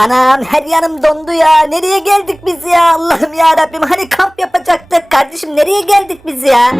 Anam her yanım dondu ya. Nereye geldik biz ya? Allah'ım ya Rabbim. Hani kamp yapacaktık. Kardeşim nereye geldik biz ya?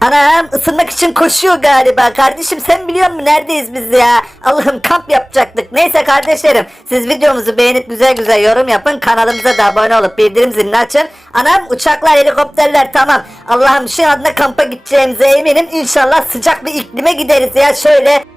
Anam ısınmak için koşuyor galiba. Kardeşim sen biliyor musun neredeyiz biz ya? Allah'ım kamp yapacaktık. Neyse kardeşlerim siz videomuzu beğenip güzel güzel yorum yapın. Kanalımıza da abone olup bildirim zilini açın. Anam uçaklar helikopterler tamam. Allah'ım şu anda kampa gideceğimize eminim. İnşallah sıcak bir iklime gideriz ya şöyle.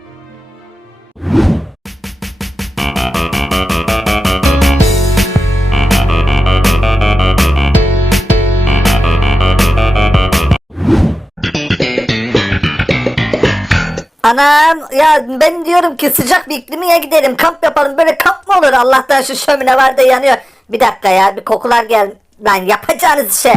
Anam ya ben diyorum ki sıcak bir iklime gidelim kamp yapalım böyle kamp mı olur Allah'tan şu şömine var da yanıyor. Bir dakika ya bir kokular gel lan yapacağınız şey.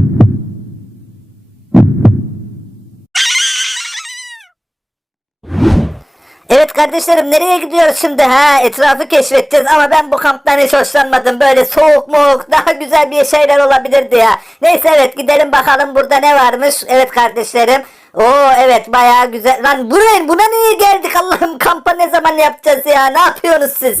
Evet kardeşlerim nereye gidiyoruz şimdi ha etrafı keşfedeceğiz ama ben bu kamptan hiç hoşlanmadım böyle soğuk moğuk daha güzel bir şeyler olabilirdi ya. Neyse evet gidelim bakalım burada ne varmış evet kardeşlerim. Oo evet bayağı güzel lan buraya buna niye geldik Allah'ım kampa ne zaman yapacağız ya ne yapıyorsunuz siz?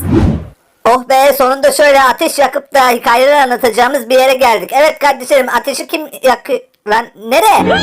Oh be sonunda şöyle ateş yakıp da hikayeler anlatacağımız bir yere geldik. Evet kardeşlerim ateşi kim yakı... Lan nereye?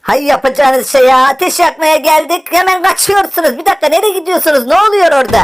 Hay yapacağınız şey ya ateş yakmaya geldik hemen kaçıyorsunuz. Bir dakika nereye gidiyorsunuz ne oluyor orada?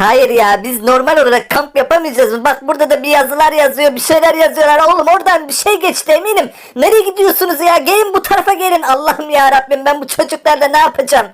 Hayır ya biz normal olarak kamp yapamayacağız mı? Bak burada da bir yazılar yazıyor bir şeyler yazıyorlar. Oğlum oradan bir şey geçti eminim. Nereye gidiyorsunuz ya? Gelin bu tarafa gelin. Allah'ım ya Rabbim ben bu çocuklarla ne yapacağım?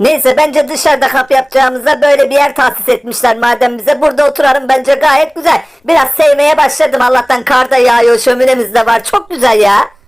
Neyse bence dışarıda kamp yapacağımıza böyle bir yer tahsis etmişler madem bize. Burada oturalım bence gayet güzel. Biraz sevmeye başladım Allah'tan kar da yağıyor şöminemiz de var. Çok güzel ya.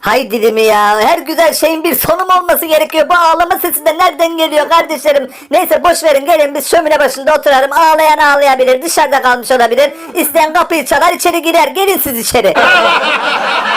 Hay dilimi ya. Her güzel şeyin bir sonum olması gerekiyor. Bu ağlama sesi de nereden geliyor kardeşlerim? Neyse boş verin gelin biz şömine başında oturalım. Ağlayan ağlayabilir. Dışarıda kalmış olabilir. İsteyen kapıyı çalar içeri girer. Gelin siz içeri.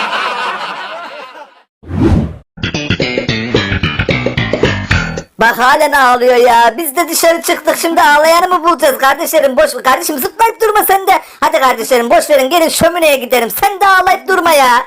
Bak halen ağlıyor ya. Biz de dışarı çıktık şimdi ağlayanı mı bulacağız kardeşlerim? Boş kardeşim zıplayıp durma sen de. Hadi kardeşlerim boş verin gelin şömineye gidelim. Sen de ağlayıp durma ya.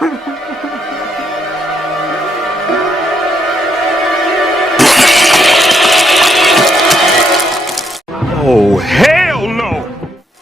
Oh,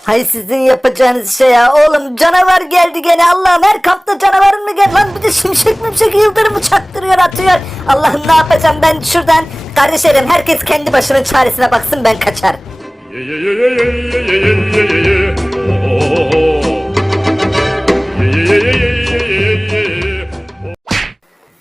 Hay sizin yapacağınız şey ya. Oğlum canavar geldi gene. Allah'ım her kampta canavarın mı geldi? Lan bir de şimşek mimşek yıldırımı çaktırıyor atıyor. Allah'ım ne yapacağım ben şuradan. Kardeşlerim herkes kendi başının çaresine baksın ben kaçar.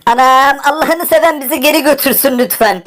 Anam Allah'ını seven bizi geri götürsün lütfen.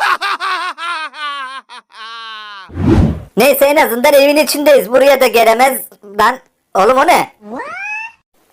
Neyse en azından evin içindeyiz. Buraya da gelemez. Lan oğlum o ne?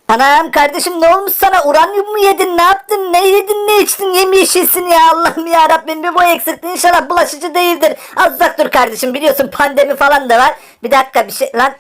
Anam kardeşim ne olmuş sana? Uranyum mu yedin? Ne yaptın? Ne yedin? Ne içtin? Yemyeşilsin ya Allah'ım ya Rabbim. Bir bu eksikti. İnşallah bulaşıcı değildir. Az uzak dur kardeşim. Biliyorsun pandemi falan da var. Bir dakika bir şey. Lan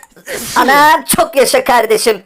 anam çok yaşa kardeşim.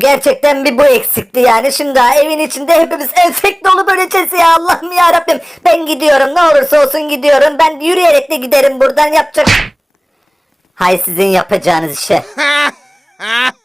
Gerçekten bir bu eksikti yani. Şimdi daha evin içinde hepimiz enfekte olup öleceğiz ya Allah'ım ya Rabbim. Ben gidiyorum ne olursa olsun gidiyorum. Ben yürüyerek de giderim buradan yapacak. Hay sizin yapacağınız işe.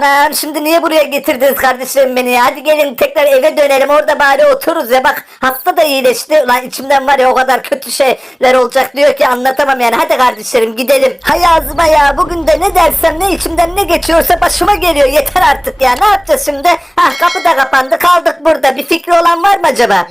Anam şimdi niye buraya getirdiniz kardeşlerim beni ya? Hadi gelin tekrar eve dönelim orada bari otururuz ya. Bak hasta da iyileşti. Ulan içimden var ya o kadar kötü şeyler olacak diyor ki anlatamam yani. Hadi kardeşlerim gidelim. Hay ağzıma ya bugün de ne dersem ne içimden ne geçiyorsa başıma geliyor. Yeter artık ya ne yapacağız şimdi? Hah kapı da kapandı kaldık burada. Bir fikri olan var mı acaba?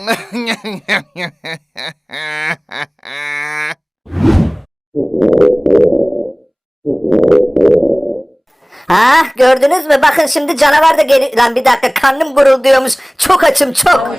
Ha gördünüz mü? Bakın şimdi canavar da geliyor. Lan bir dakika karnım gurulduyormuş. Çok açım çok.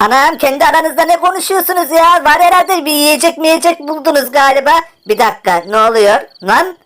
Anam kendi aranızda ne konuşuyorsunuz ya? Var herhalde bir yiyecek mi yiyecek buldunuz galiba. Bir dakika ne oluyor? Lan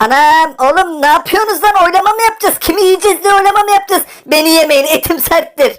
Anam oğlum ne yapıyorsunuz lan oylama mı yapacağız? Kimi yiyeceğiz diye oylama mı yapacağız? Beni yemeyin etim serttir.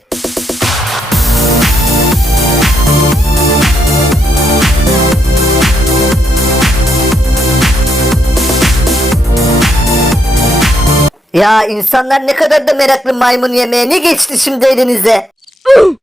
Ya insanlar ne kadar da meraklı maymun yemeye ne geçti şimdi elinize?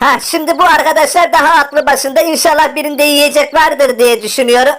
Ha şimdi bu arkadaşlar daha aklı başında inşallah birinde yiyecek vardır diye düşünüyorum.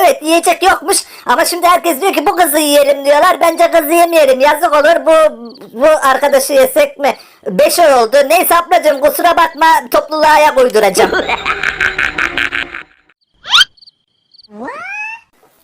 Evet yiyecek yokmuş ama şimdi herkes diyor ki bu kızı yiyelim diyorlar. Bence kızı yemeyelim yazık olur bu bu arkadaşı yesek mi? 5 ay oldu. Neyse ablacığım kusura bakma topluluğa ayak uyduracağım.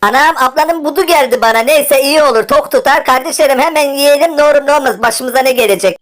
Anam ablanın budu geldi bana. Neyse iyi olur. Tok tutar. Kardeşlerim hemen yiyelim. Ne olur ne olmaz. Başımıza ne gelecek?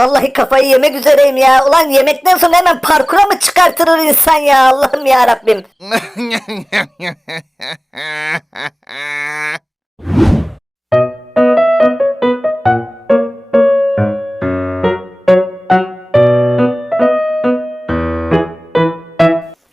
Vallahi kafayı yemek üzereyim ya. Ulan yemekten sonra hemen parkura mı çıkartılır insan ya? Allah'ım ya Rabbim.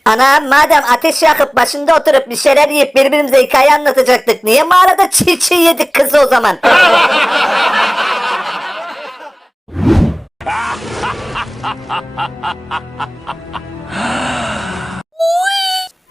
Anam madem ateş yakıp başında oturup bir şeyler yiyip birbirimize hikaye anlatacaktık. Niye mağarada çiğ çiğ yedik kızı o zaman?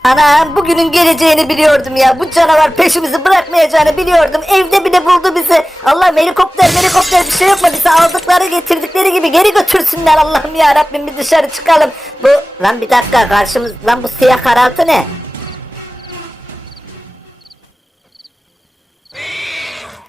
Anam bugünün geleceğini biliyordum ya. Bu canavar peşimizi bırakmayacağını biliyordum. Evde bile buldu bizi. Allah'ım helikopter helikopter bir şey yok mu? Bizi aldıkları getirdikleri gibi geri götürsünler. Allah'ım ya Rabbim bir dışarı çıkalım. Bu lan bir dakika karşımız lan bu siyah karaltı ne?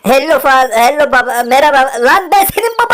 Hello fa hello baba merhaba lan ben senin bana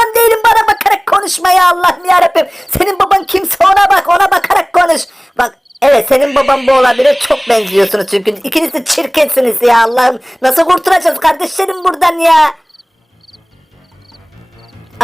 bakarak konuşma ya Allah'ım ya Rabbim senin baban kimse ona bak ona bakarak konuş. Bak evet senin baban bu olabilir çok benziyorsunuz çünkü. İkiniz de çirkinsiniz ya Allah'ım. Nasıl kurtulacağız kardeşlerim buradan ya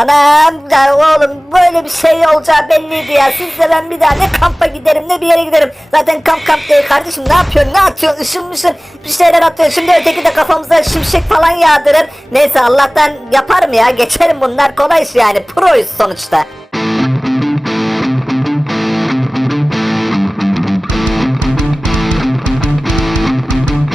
Anam ya oğlum böyle bir şey olacağı belliydi ya. Sizle ben bir daha ne kampa giderim ne bir yere giderim. Zaten kamp kamp değil kardeşim ne yapıyorsun ne atıyorsun ışınmışsın bir şeyler atıyorsun. Şimdi öteki de kafamıza şimşek falan yağdırır. Neyse Allah'tan yaparım ya geçerim bunlar kolay iş yani proyuz sonuçta.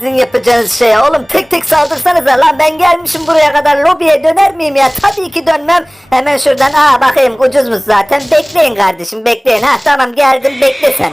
Sizin yapacağınız şey oğlum tek tek saldırsanıza lan ben gelmişim buraya kadar lobiye döner miyim ya? Tabii ki dönmem. Hemen şuradan aa bakayım ucuzmuş zaten? Bekleyin kardeşim bekleyin. Ha tamam geldim bekle sen.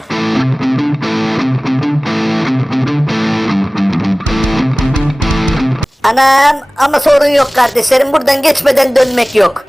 Anam ama sorun yok kardeşlerim buradan geçmeden dönmek yok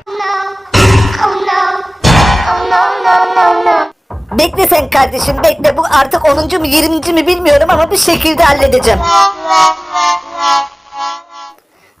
Bekle sen kardeşim bekle bu artık 10. mu 20. mi bilmiyorum ama bir şekilde halledeceğim.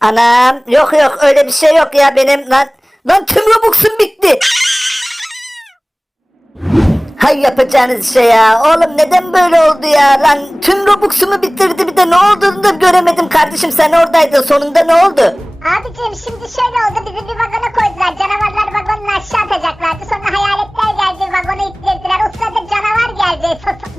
Anam yok yok öyle bir şey yok ya benim lan. Lan tüm Robux'um bitti. Hay yapacağınız şey ya. Oğlum neden böyle oldu ya? Lan tüm Robux'umu bitirdi bir de ne olduğunu da göremedim kardeşim sen oradaydın sonunda ne oldu? Abicim şimdi şöyle oldu bizi bir vagona koydular canavarlar vagonunu aşağı atacaklardı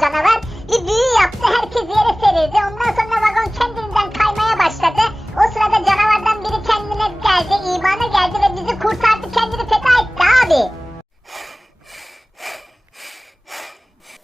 canavar bir büyü yaptı herkes yere serildi ondan sonra vagon kendinden kaymaya başladı o sırada canavardan biri kendine geldi imana geldi ve bizi kurtardı kendini feda etti abi.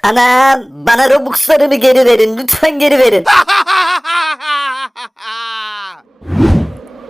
Anam bana Robux'larımı geri verin lütfen geri verin.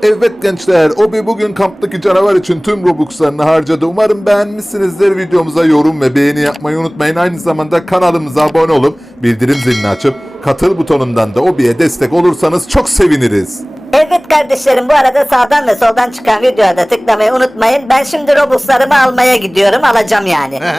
Evet gençler, Obi bugün kamptaki canavar için tüm Robux'larını harcadı. Umarım beğenmişsinizdir. Videomuza yorum ve beğeni yapmayı unutmayın. Aynı zamanda kanalımıza abone olup bildirim zilini açıp katıl butonundan da Obi'ye destek olursanız çok seviniriz. Evet kardeşlerim bu arada sağdan ve soldan çıkan videoya da tıklamayı unutmayın. Ben şimdi Robux'larımı almaya gidiyorum alacağım yani.